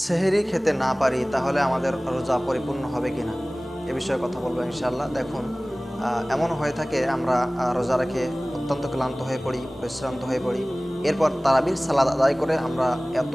সেহেরি খেতে না পারি, তাহলে আমাদের রোজা পরিপূর্ণ হবে কিনা? এ বিষয়ে কথা বলব ইনশাল্লাহ দেখুন এমন হয়ে থাকে আমরা রোজা রেখে অত্যন্ত ক্লান্ত হয়ে পড়ি পরিশ্রান্ত হয়ে পড়ি। এরপর তারাবির সালাদ আদায় করে আমরা এত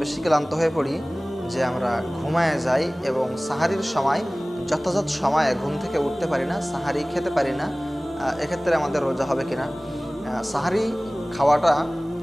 বেশি ক্লান্ত হয়ে পড়ি যে আমরা ঘুমায় যাই এবং সাহারির সময়, যথাযথ সময়ে ঘুম থেকে উঠতে পারি না, সাহারি খেতে পারি না এক্ষেত্রে আমাদের রোজা হবে কিনা? সাহারি খাওয়াটা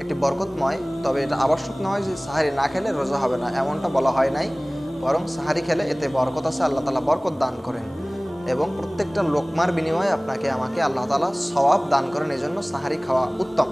একটি বরকতময়, তবে এটা আবশ্যক নয় যে সাহারি না খেলে রোজা হবে না, এমনটা বলা হয় নাই। বরং সাহারি খেলে এতে বরকত আছে, আল্লাহ তালা বরকত দান করেন। এবং প্রত্যেকটা লোকমার বিনিময়ে আপনাকে, আমাকে আল্লাহ তালা সওয়াব দান করেন এই জন্য সাহারি খাওয়া উত্তম।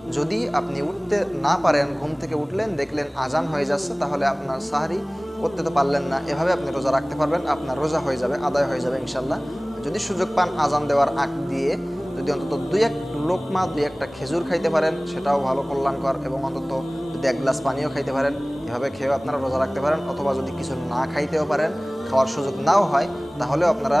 যদি আপনি উঠতে না পারেন, ঘুম থেকে উঠলেন, দেখলেন আজান হয়ে যাচ্ছে, তাহলে আপনার সাহারি করতে তো পারলেন না। এভাবে আপনি রোজা রাখতে পারবেন, আপনার রোজা হয়ে যাবে, আদায় হয়ে যাবে ইনশাল্লাহ যদি সুযোগ পান আজান দেওয়ার আগ দিয়ে যদি অন্তত দুই এক লোকমা দুই একটা খেজুর খাইতে পারেন, সেটাও ভালো কল্যাণকর এবং অন্তত যদি এক গ্লাস পানিও খাইতে পারেন, এভাবে খেয়েও আপনারা রোজা রাখতে পারেন অথবা যদি কিছু না খাইতেও পারেন, খাওয়ার সুযোগ নাও হয়, তাহলেও আপনারা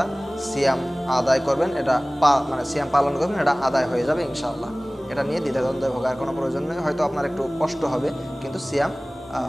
সিয়াম আদায় করবেন, এটা পা মানে সিয়াম পালন করবেন, এটা আদায় হয়ে যাবে ইনশাআল্লাহ। এটা নিয়ে দ্বিধাদ্বন্দ্বে ভোগার কোনো প্রয়োজন নেই, হয়তো আপনার একটু কষ্ট হবে, কিন্তু সিয়াম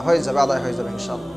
হয়ে যাবে, আদায় হয়ে যাবে ইনশাআল্লাহ।